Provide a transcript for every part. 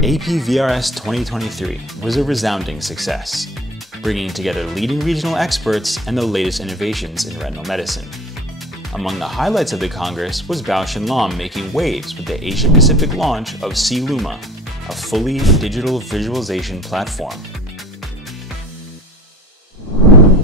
APVRS 2023 was a resounding success, bringing together leading regional experts and the latest innovations in retinal medicine. Among the highlights of the Congress was Bausch & Lomb making waves with the Asia-Pacific launch of SeeLuma, a fully digital visualization platform.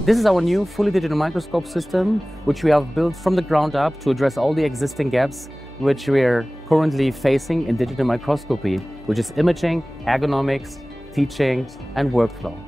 This is our new fully digital microscope system, which we have built from the ground up to address all the existing gaps which we are currently facing in digital microscopy, which is imaging, ergonomics, teaching, and workflow.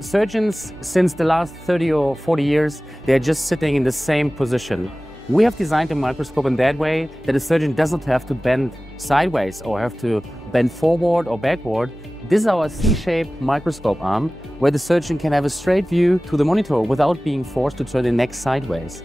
Surgeons, since the last 30 or 40 years, they're just sitting in the same position. We have designed a microscope in that way that a surgeon doesn't have to bend sideways or have to bend forward or backward. This is our C-shaped microscope arm where the surgeon can have a straight view to the monitor without being forced to turn the neck sideways.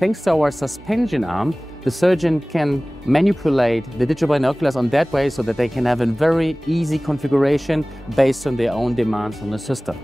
Thanks to our suspension arm, the surgeon can manipulate the digital binoculars on that way so that they can have a very easy configuration based on their own demands on the system.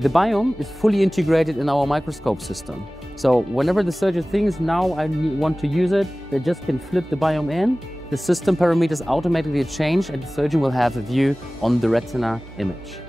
The BIOM is fully integrated in our microscope system. So whenever the surgeon thinks, now I want to use it, they just can flip the BIOM in, the system parameters automatically change and the surgeon will have a view on the retina image.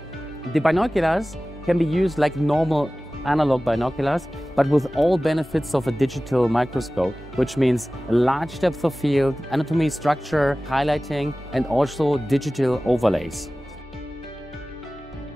The binoculars can be used like normal analog binoculars, but with all benefits of a digital microscope, which means a large depth of field, anatomy, structure, highlighting, and also digital overlays.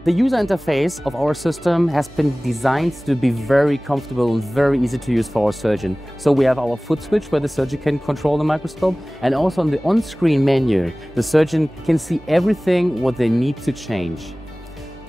The user interface of our system has been designed to be very comfortable and very easy to use for our surgeon. So we have our foot switch where the surgeon can control the microscope and also on the on-screen menu, the surgeon can see everything what they need to change.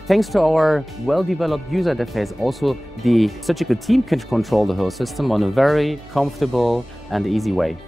Thanks to our well-developed user interface, also the surgical team can control the whole system on a very comfortable and easy way.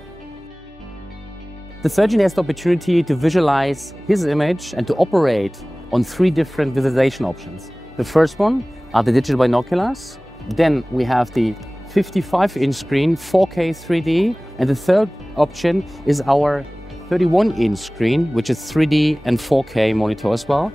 The surgeon has the opportunity to visualize his image and to operate on three different visualization options. The first one are the digital binoculars. Then we have the 55-inch screen, 4K 3D. And the third option is our 31-inch screen, which is 3D and 4K monitor as well.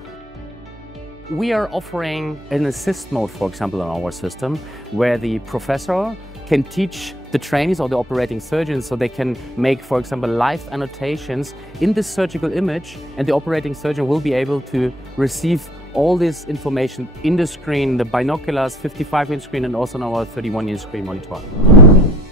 We are offering an assist mode, for example, on our system, where the professor can teach the trainees or the operating surgeons so they can make, for example, live annotations in this surgical image and the operating surgeon will be able to receive all this information in the screen, the binoculars, 55-inch screen and also on our 31-inch screen monitor.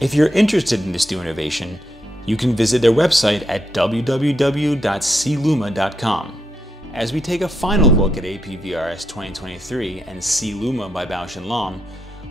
If you're interested in this new innovation, you can visit their website at www.seeluma.com. As we take a final look at APVRS 2023 and SeeLuma by Bausch & Lomb,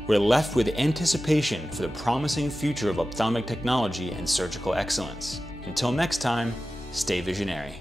we're left with anticipation for the promising future of ophthalmic technology and surgical excellence. Until next time, stay visionary.